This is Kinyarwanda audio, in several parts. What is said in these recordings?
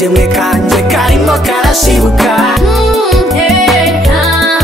akagemwe kanjye karimo karashibuka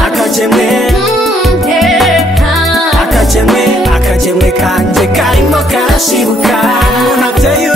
akagemwe akagemwe akagemwe kanjye karimo karashibuka umuntu ateye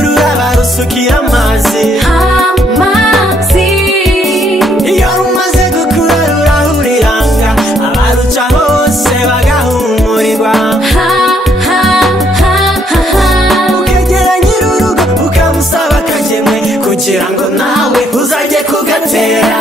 nawe uzajye kugatera.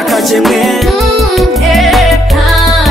Akagemwe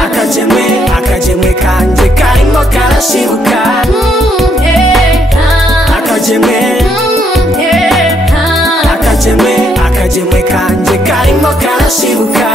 akagemwe akagemwe kanjye karimo karashibuka. Akagemwe akagemwe akagemwe kanjye karimo karashibuka.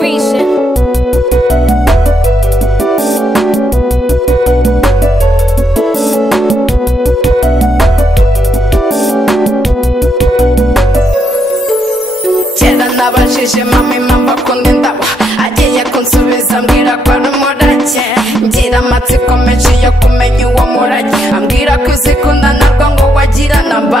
Nabajije mama impamvu akunda indabo agiye kunsubiza ambwira ko ari umurage. Ngira amatsiko menshi yo kumenya uwo murage. Ambwira ko uzikunda narwo ngo wagira namba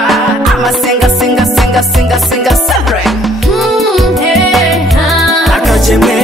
amasenga senga senga senga senga sebre akagemwe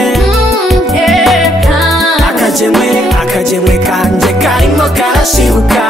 akagemwe akagemwe kanjye karimo karashibuka.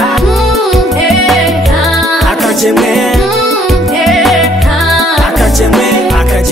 Akagemwe akagemwe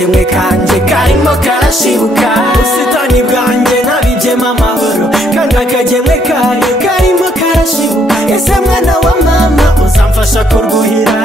akagemwe kanjye karimo karashibuka. Ubusitani bwanjye nabibyemo amahoro kandi akagemwe kayo karimo karashibuka. Ese mwana wa mama uzamfasha kurwuhira?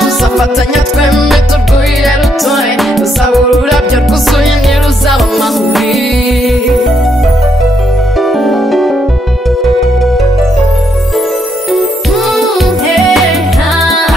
Tuzafatanya twembi turwuhire rutoye ruzaba ururabyo rwuzuye ntiruzaba amahuri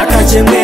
akagemwe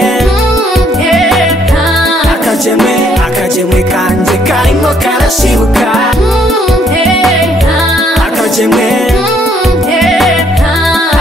akagemwe akagemwe kanjye karimo karashibuka akagemwe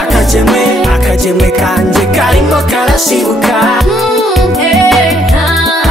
akagemwe akagemwe kanjye karimo karashibuka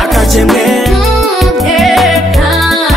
akagemwe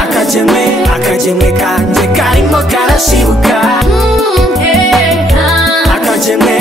akagemwe akagemwe kanjye karimo karashibuka akagemwe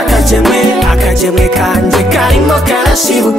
akagemwe akagemwe kanjye karimo karashibuka